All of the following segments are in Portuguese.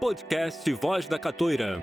Podcast Voz da Catoira.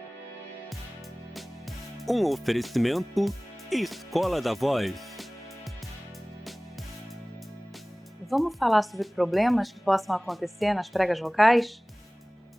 Um oferecimento Escola da Voz. Vamos falar sobre problemas que possam acontecer nas pregas vocais?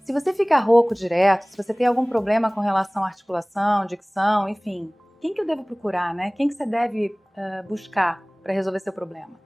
Se você fica rouco direto, se você tem algum problema com relação à articulação, dicção, enfim, quem que eu devo procurar, né? Quem que você deve uh, buscar para resolver seu problema?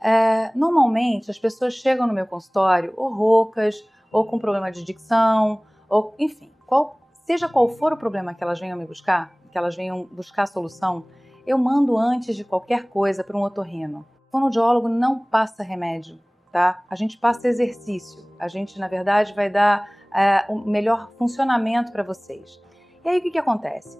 Uh, normalmente as pessoas chegam no meu consultório ou roucas, ou com problema de dicção, ou enfim, qual, seja qual for o problema que elas venham me buscar, que elas venham buscar solução, eu mando antes de qualquer coisa para um otorrino. O fonoaudiólogo não passa remédio, tá? A gente passa exercício. A gente, na verdade, vai dar uh, o melhor funcionamento para vocês. E aí o que, que acontece?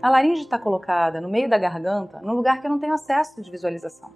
A laringe está colocada no meio da garganta, no lugar que eu não tenho acesso de visualização.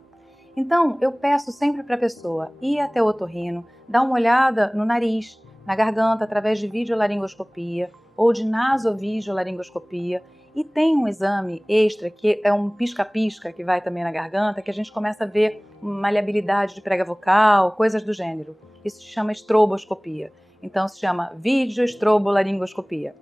Então, eu peço sempre para a pessoa ir até o otorrino, dar uma olhada no nariz, na garganta, através de videolaringoscopia ou de nasovideolaringoscopia. E tem um exame extra que é um pisca-pisca que vai também na garganta, que a gente começa a ver maleabilidade de prega vocal, coisas do gênero. Isso se chama estroboscopia. Então se chama videoestrobolaringoscopia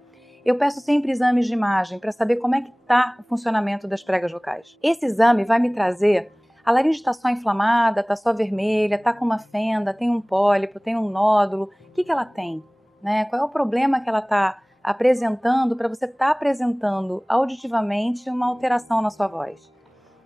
eu peço sempre exames de imagem para saber como é que está o funcionamento das pregas vocais. Esse exame vai me trazer a laringe está só inflamada, está só vermelha, está com uma fenda, tem um pólipo, tem um nódulo. O que, que ela tem? Né? Qual é o problema que ela está apresentando para você estar tá apresentando auditivamente uma alteração na sua voz?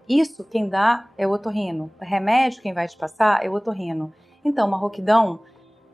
Isso quem dá é o otorrino. O remédio quem vai te passar é o otorrino. Então, uma rouquidão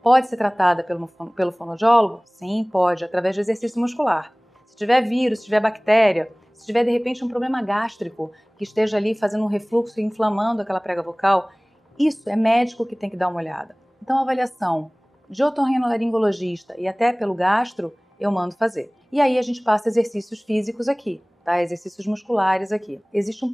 Pode ser tratada pelo, pelo fonoaudiólogo? Sim, pode, através de exercício muscular. Se tiver vírus, se tiver bactéria, se tiver de repente um problema gástrico que esteja ali fazendo um refluxo e inflamando aquela prega vocal, isso é médico que tem que dar uma olhada. Então, a avaliação de otorrinolaringologista e até pelo gastro, eu mando fazer. E aí a gente passa exercícios físicos aqui, tá? Exercícios musculares aqui. Existe um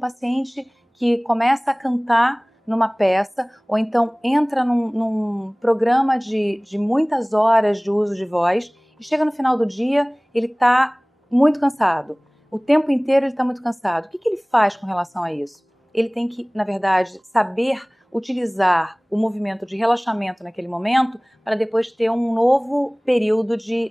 paciente que começa a cantar numa peça, ou então entra num, num programa de, de muitas horas de uso de voz e chega no final do dia, ele está muito cansado. O tempo inteiro ele está muito cansado. O que, que ele faz com relação a isso? Ele tem que, na verdade, saber utilizar o movimento de relaxamento naquele momento para depois ter um novo período de,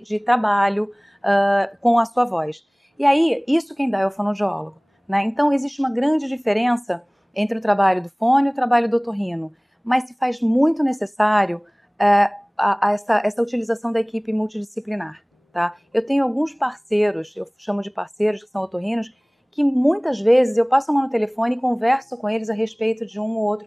de trabalho uh, com a sua voz. E aí, isso quem dá é o fonoaudiólogo. Né? Então, existe uma grande diferença entre o trabalho do fone e o trabalho do otorrino, mas se faz muito necessário é, a, a essa, essa utilização da equipe multidisciplinar. Tá? Eu tenho alguns parceiros, eu chamo de parceiros que são otorrinos, que muitas vezes eu passo a mão no telefone e converso com eles a respeito de um ou outro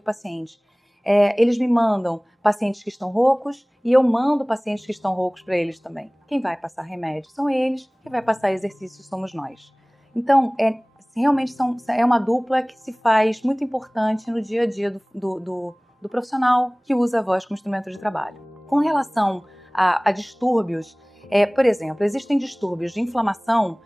paciente. É, eles me mandam pacientes que estão roucos e eu mando pacientes que estão roucos para eles também. Quem vai passar remédio são eles, quem vai passar exercício somos nós. Então, é, realmente são, é uma dupla que se faz muito importante no dia a dia do, do, do, do profissional que usa a voz como instrumento de trabalho. Com relação a, a distúrbios, é, por exemplo, existem distúrbios de inflamação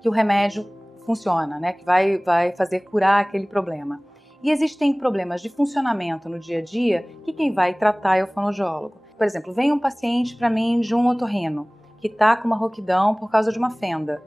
que o remédio funciona, né, que vai, vai fazer curar aquele problema. E existem problemas de funcionamento no dia a dia que quem vai tratar é o fonoaudiólogo. Por exemplo, vem um paciente para mim de um otorrino que está com uma rouquidão por causa de uma fenda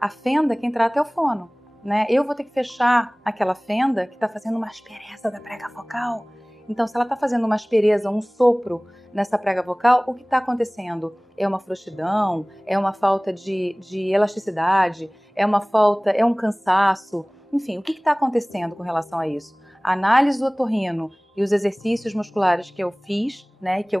a fenda quem trata é o fono. Né? Eu vou ter que fechar aquela fenda que está fazendo uma aspereza da prega vocal. Então, se ela está fazendo uma aspereza, um sopro nessa prega vocal, o que está acontecendo? É uma frouxidão? É uma falta de, de, elasticidade? É uma falta? É um cansaço? Enfim, o que está acontecendo com relação a isso? A análise do otorrino e os exercícios musculares que eu fiz, né, que eu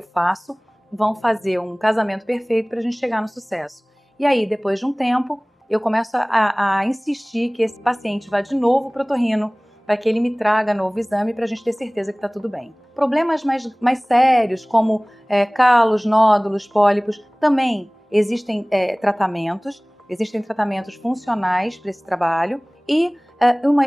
faço, vão fazer um casamento perfeito para a gente chegar no sucesso. E aí, depois de um tempo, eu começo a, a insistir que esse paciente vá de novo para o torrino para que ele me traga novo exame para a gente ter certeza que está tudo bem. Problemas mais, mais sérios, como é, calos, nódulos, pólipos, também existem é, tratamentos, existem tratamentos funcionais para esse trabalho e, é, uma,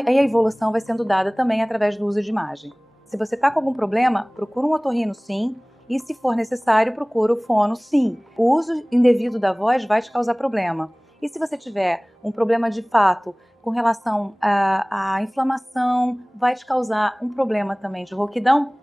e a evolução vai sendo dada também através do uso de imagem. Se você está com algum problema, procura um otorrino sim, e se for necessário, procura o fono sim. O uso indevido da voz vai te causar problema. E se você tiver um problema de fato com relação à, inflamação, vai te causar um problema também de rouquidão,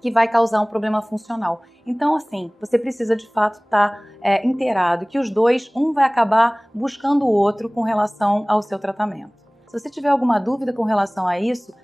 que vai causar um problema funcional. Então, assim, você precisa de fato estar tá, é, inteirado que os dois, um vai acabar buscando o outro com relação ao seu tratamento. Se você tiver alguma dúvida com relação a isso,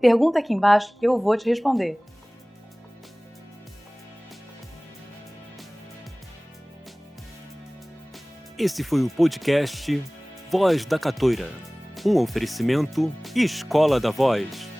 pergunta aqui embaixo que eu vou te responder. Esse foi o podcast Voz da Catoira, um oferecimento Escola da Voz.